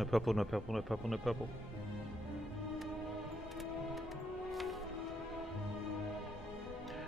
No purple, no purple, no purple, no purple.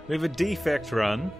We have a defect run.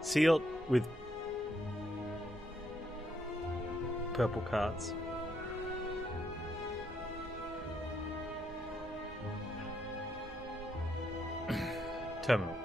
Sealed with purple cards. Terminal.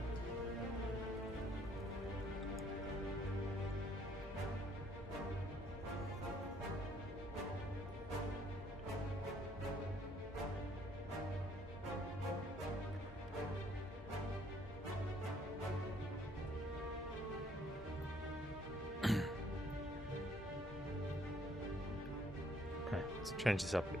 Change this up a bit.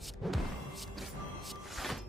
Great. What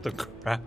the crap?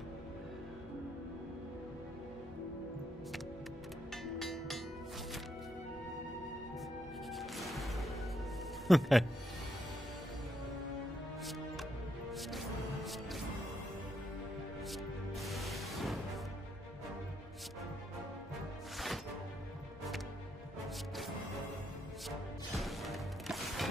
okay.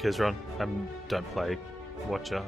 Kizron. I don't play Watcher.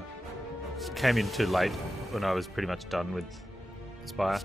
Came in too late when I was pretty much done with Spire.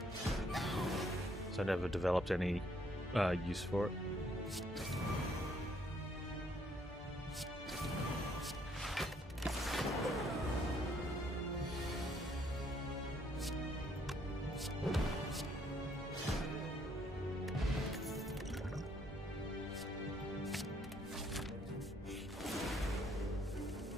So I never developed any uh, use for it.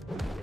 you.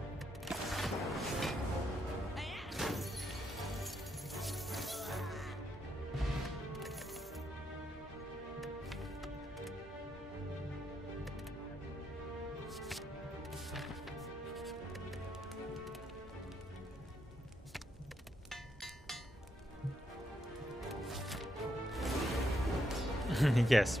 yes.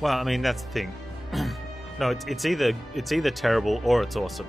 Well, I mean that's the thing. no, it's, it's either it's either terrible or it's awesome.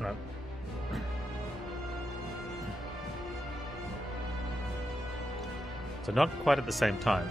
Right. So not quite at the same time.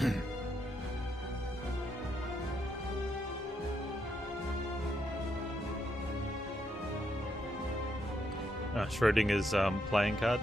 Uh, Schrodinger's um, playing card.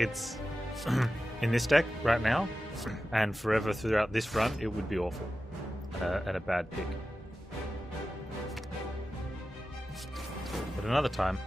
It's in this deck right now, and forever throughout this run, it would be awful uh, and a bad pick. But another time,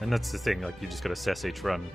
and that's the thing, like you just got to assess each run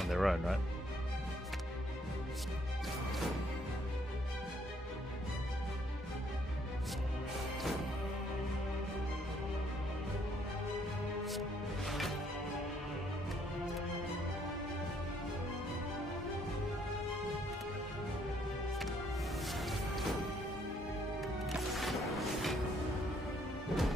on their own, right?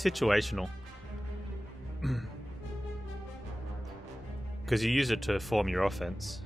Situational. Because you use it to form your offense.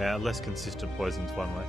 Yeah, less consistent poisons one way.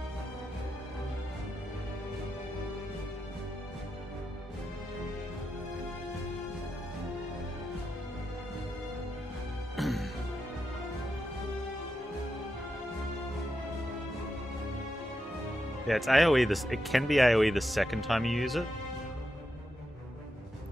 yeah, it's AoE. This it can be AoE the second time you use it,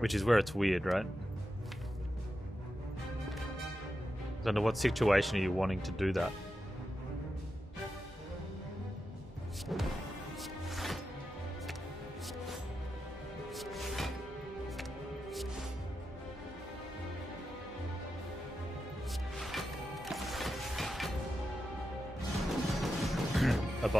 which is where it's weird, right? Under what situation are you wanting to do that?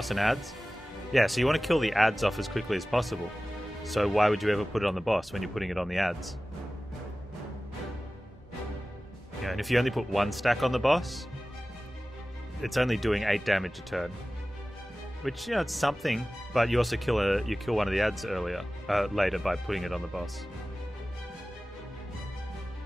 Boss and ads? Yeah, so you want to kill the ads off as quickly as possible. So why would you ever put it on the boss when you're putting it on the ads? Yeah, and if you only put one stack on the boss, it's only doing eight damage a turn. Which, you know, it's something, but you also kill a you kill one of the ads earlier, uh, later by putting it on the boss.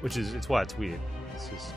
Which is it's why it's weird. It's just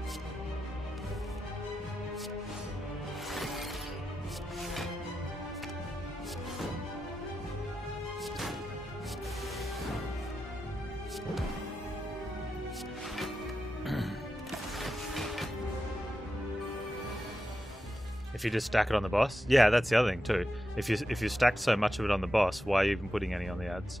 you just stack it on the boss, yeah, that's the other thing too. If you if you stacked so much of it on the boss, why are you even putting any on the ads?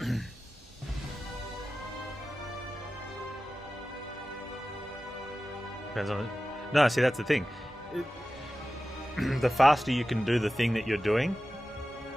Depends on. No, see that's the thing. the faster you can do the thing that you're doing,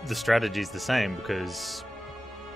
the strategy is the same because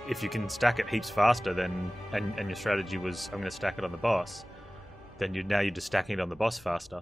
if you can stack it heaps faster, then and, and your strategy was I'm going to stack it on the boss, then you now you're just stacking it on the boss faster.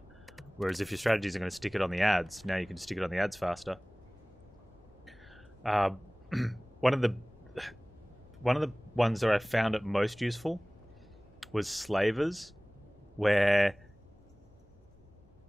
Whereas if your strategies are going to stick it on the ads, now you can stick it on the ads faster. Uh, one of the one of the ones that I found it most useful was slavers, where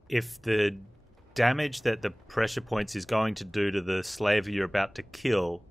if the damage that the pressure points is going to do to the slaver you're about to kill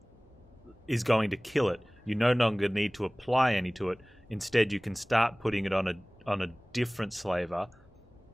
is going to kill it, you no longer need to apply any to it. Instead, you can start putting it on a on a different slaver,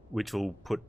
which will put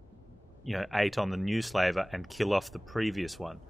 you know eight on the new slaver and kill off the previous one.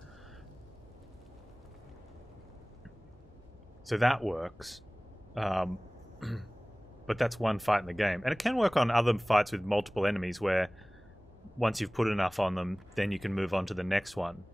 So that works. Um, but that's one fight in the game. And it can work on other fights with multiple enemies where once you've put enough on them, then you can move on to the next one.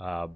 Uh,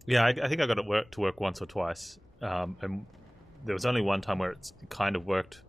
yeah, I, I, think I got it work to work once or twice, um, and there was only one time where it kind of worked.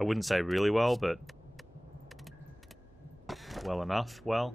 I wouldn't say really well, but well enough. Well.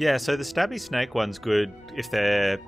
Yeah, so the stabby snake one's good if they're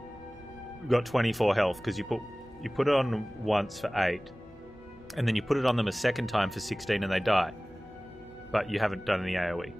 got 24 health because you put you put it on once for eight, and then you put it on them a second time for sixteen, and they die. But you haven't done any AOE.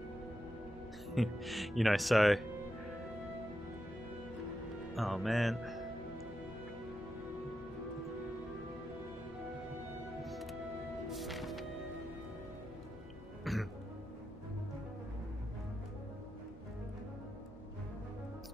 you know, so. Oh man.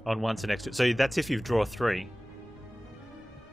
On once an extra. So that's if you draw three.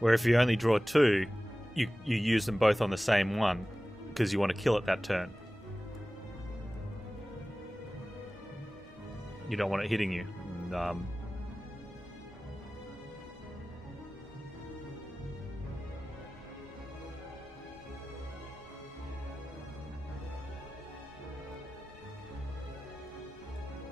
Where if you only draw two, you you use them both on the same one because you want to kill it that turn. You don't want it hitting you. Um,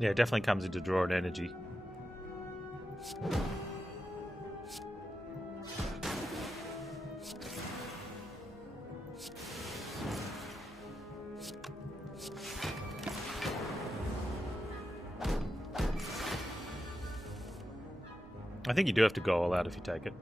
Yeah, it definitely comes into drawing energy. I think you do have to go all out if you take it.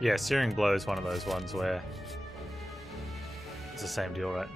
Yeah, Searing Blow is one of those ones where it's the same deal, right?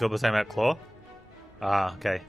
Feel the same about Claw? Ah, okay.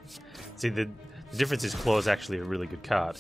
See, the, the difference is Claw is actually a really good card.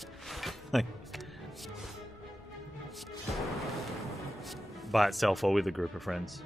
by itself or with a group of friends.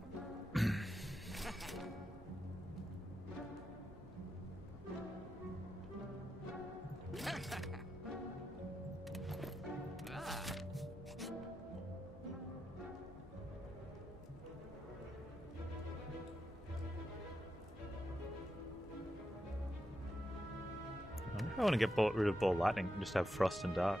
Lightning and just have Frost and Dark.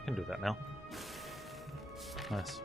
I can do that now. Nice.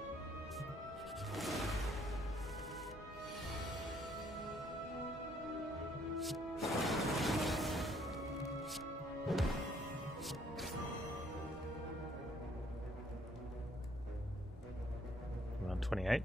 Around 28.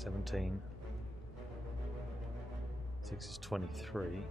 17. 6 is 23.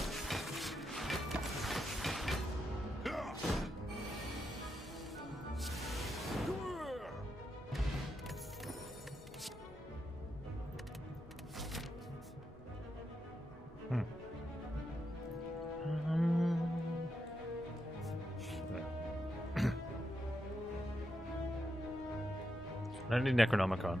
I need Necronomicon.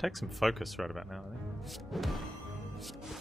Take some focus right about now, I think.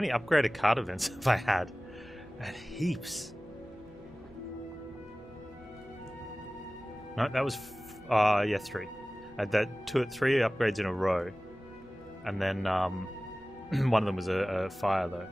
Many upgraded card events have I had? And heaps. No, that was, uh, yeah, three. I had that two, three upgrades in a row, and then um, one of them was a, a fire though.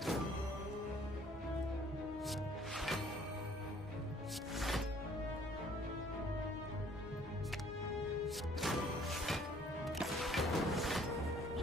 Just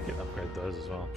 get upgrade those as well.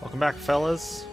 Welcome back, fellas.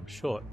I'm short.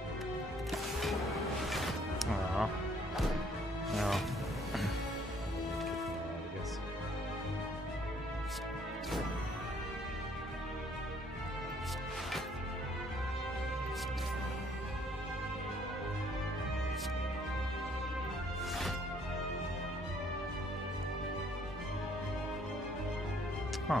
Huh.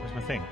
Where's my thing?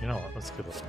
You know what? Let's go this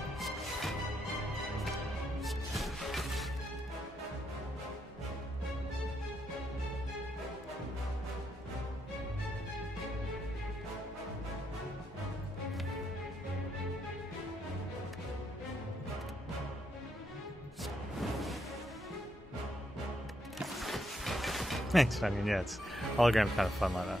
Thanks, I mean, yeah, it's hologram's kind of fun like that.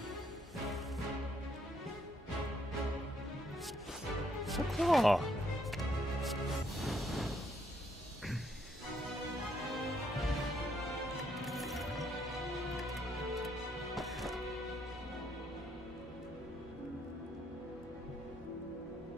So claw.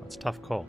That's tough call.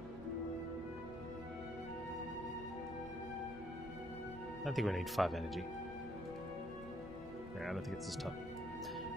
I think we need five energy. I don't think it's as tough.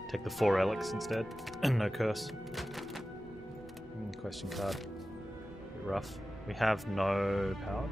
Take the four relics instead. no curse. Mm, question card. Bit rough. We have no powers.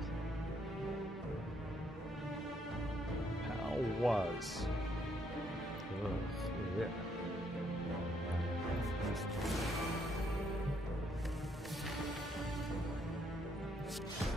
Power was. Ugh, yeah. Maybe.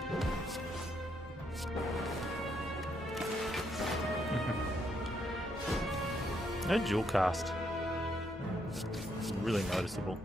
No dual cast. Really noticeable.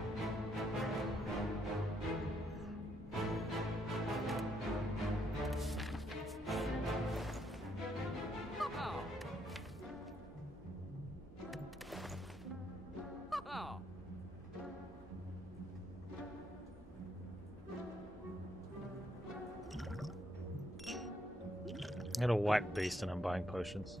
White beast and I'm buying potions.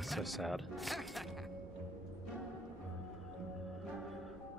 So sad.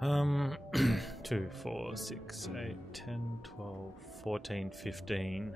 Um, 2, 4, 6, 8, 10, 12, 14, 15,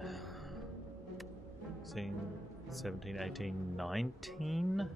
16, 17, 18, 19?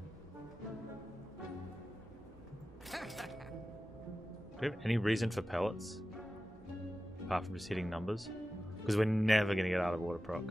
Do we have any reason for pellets? Apart from just hitting numbers? Because we're never going to get out of water proc.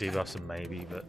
Debuffs are maybe, but.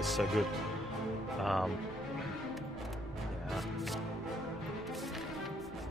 Is so good. Um, yeah.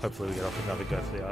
Hopefully we get off another go for the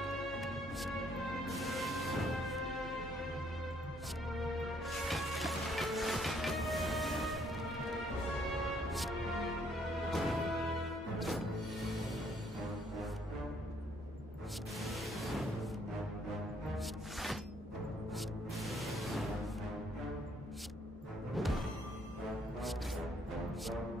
you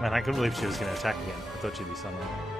Man, I couldn't believe she was going to attack again. I thought she'd be summoned.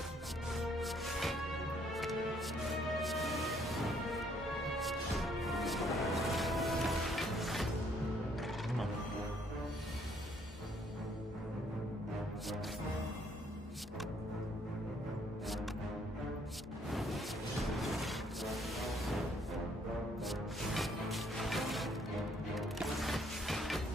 you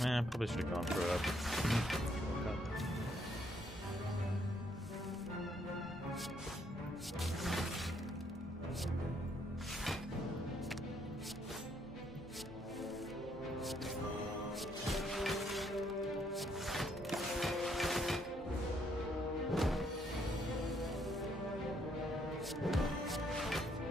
Eh, probably should have gone for it.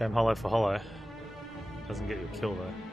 Spam hollow for hollow. Doesn't get you a kill though.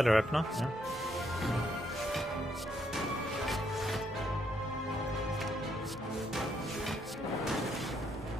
I'll let her open. Yeah.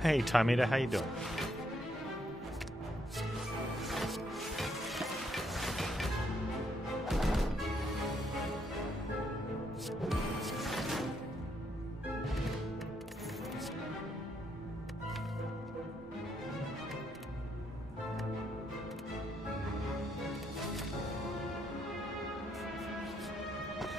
Hey, Timita, how you doing?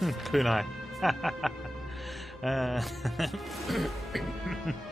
Kunai.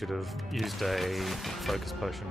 should have used a focus potion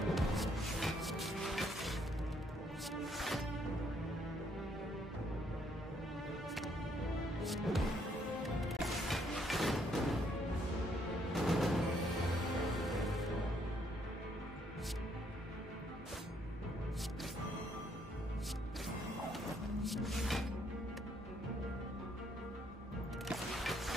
Oh.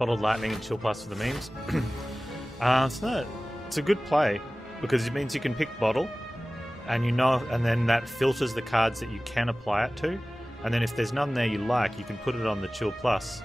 Bottled Lightning and Chill Plus for the memes. uh, it's not. It's a good play because it means you can pick Bottle, and you know, and then that filters the cards that you can apply it to, and then if there's none there you like, you can put it on the Chill Plus.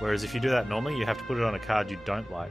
Whereas if you do that normally, you have to put it on a card you don't like.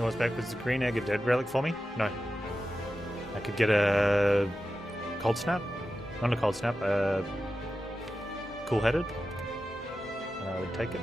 Was the green egg a dead relic for me? No. I could get a cold snap. Not a cold snap. Uh, cool headed. I would take it.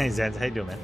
Hey Zans, how you doing, man?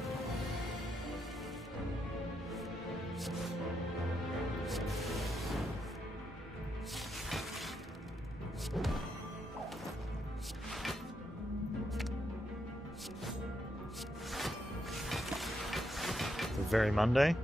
The very Monday.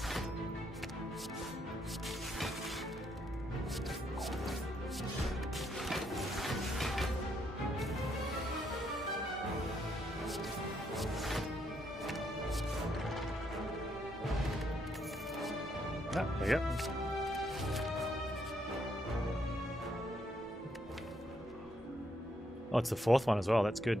The fourth one as well. That's good.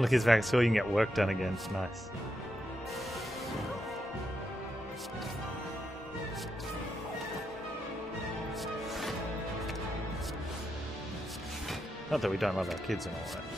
He's back so you can get work done again. Nice. Not that we don't love our kids and all that.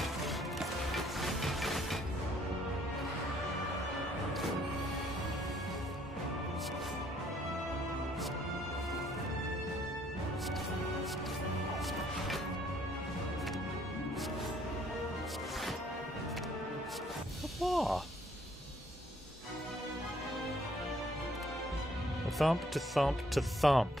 Thump to thump to thump.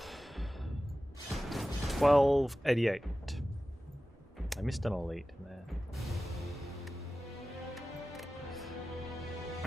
1288. I missed an elite there.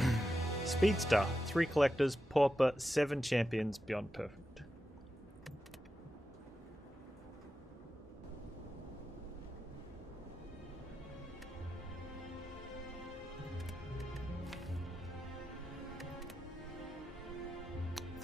Speedster, three collectors, pauper, seven champions, beyond perfect.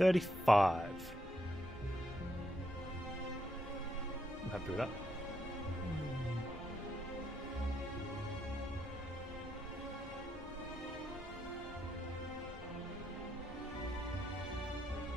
Thirty-five. I'm happy with that.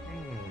Hmm.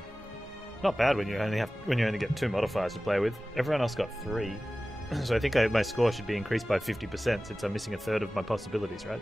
Not bad when you only have when you only get two modifiers to play with. Everyone else got three, so I think I, my score should be increased by fifty percent since I'm missing a third of my possibilities. Right?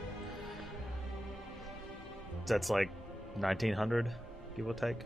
That's like nineteen hundred, give or take.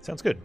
Sounds good.